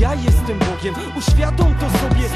ja jestem Bogiem Uświadom to sobie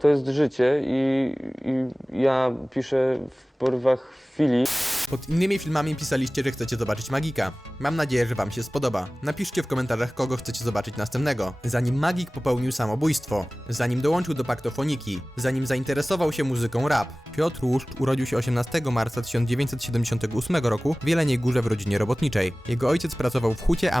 To jest życie i, i ja piszę w porywach chwili. Pod innymi filmami pisaliście, że chcecie zobaczyć Magika. Mam nadzieję, że wam się spodoba. Napiszcie w komentarzach, kogo chcecie zobaczyć następnego. Zanim Magik popełnił samobójstwo, zanim dołączył do paktofoniki, zanim zainteresował się muzyką rap. Piotr Łuszcz urodził się 18 marca 1978 roku w Jeleniej Górze w rodzinie robotniczej. Jego ojciec pracował w hucie, a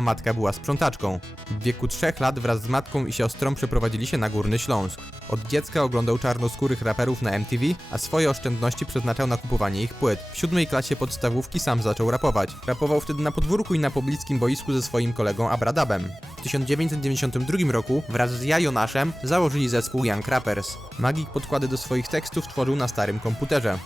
matka była sprzątaczką. W wieku 3 lat wraz z matką i siostrą przeprowadzili się na Górny Śląsk. Od dziecka oglądał czarnoskórych raperów na MTV, a swoje oszczędności przeznaczał na kupowanie ich płyt. W siódmej klasie podstawówki sam zaczął rapować. Rapował wtedy na podwórku i na pobliskim boisku ze swoim kolegą Abradabem. W 1992 roku wraz z Jajonaszem założyli zespół Young Rappers. Magik podkłady do swoich tekstów tworzył na starym komputerze.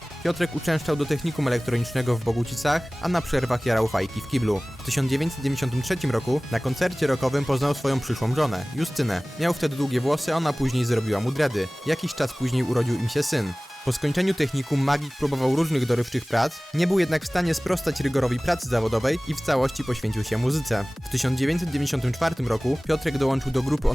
Piotrek uczęszczał do technikum elektronicznego w Bogucicach, a na przerwach jarał fajki w kiblu. W 1993 roku na koncercie rockowym poznał swoją przyszłą żonę, Justynę. Miał wtedy długie włosy, ona później zrobiła mu dredy. Jakiś czas później urodził im się syn. Po skończeniu technikum Magik próbował różnych dorywczych prac, nie był jednak w stanie sprostać rygorowi pracy zawodowej i w całości poświęcił się muzyce. W 1994 roku Piotrek dołączył do grupy o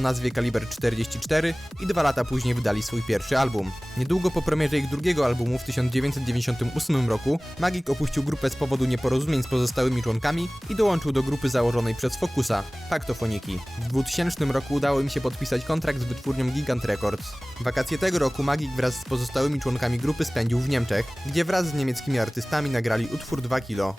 nazwie Kaliber 44 i dwa lata później wydali swój pierwszy album. Niedługo po premierze ich drugiego albumu w 1998 roku Magik opuścił grupę z powodu nieporozumień z pozostałymi członkami i dołączył do grupy założonej przez Focusa, Paktofoniki. W 2000 roku udało im się podpisać kontrakt z wytwórnią Gigant Records. Wakacje tego roku Magik wraz z pozostałymi członkami grupy spędził w Niemczech, gdzie wraz z niemieckimi artystami nagrali utwór 2 kilo.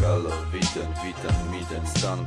Halo, witam, witam, mi ten stan,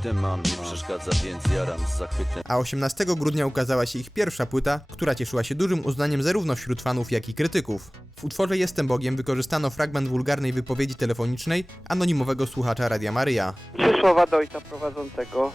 gdy mam, nie przeszkadza, więc jaram z zachwytem. A 18 grudnia ukazała się ich pierwsza płyta, która cieszyła się dużym uznaniem zarówno wśród fanów, jak i krytyków. W utworze Jestem Bogiem wykorzystano fragment wulgarnej wypowiedzi telefonicznej anonimowego słuchacza Radia Maryja. Trzy słowa do ojca prowadzącego.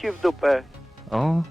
Ci w dupę. O,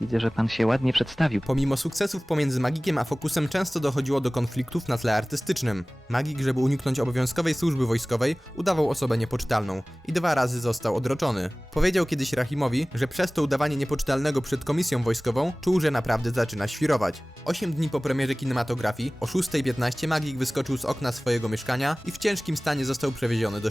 widzę, że pan się ładnie przedstawił. Pomimo sukcesów pomiędzy Magikiem a Fokusem często dochodziło do konfliktów na tle artystycznym. Magik, żeby uniknąć obowiązkowej służby wojskowej, udawał osobę niepoczytalną i dwa razy został odroczony. Powiedział kiedyś Rahimowi, że przez to udawanie niepoczytalnego przed komisją wojskową czuł, że naprawdę zaczyna świrować. Osiem dni po premierze kinematografii, o 6.15 Magik wyskoczył z okna swojego mieszkania i w ciężkim stanie został przewieziony do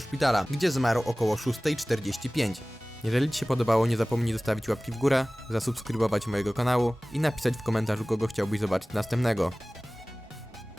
szpitala, gdzie zmarł około 6.45. Jeżeli Ci się podobało, nie zapomnij zostawić łapki w górę, zasubskrybować mojego kanału i napisać w komentarzu, kogo chciałbyś zobaczyć następnego.